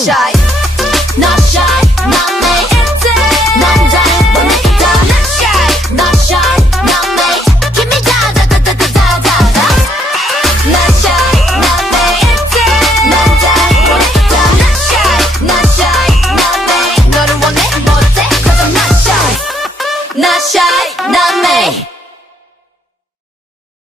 Shy.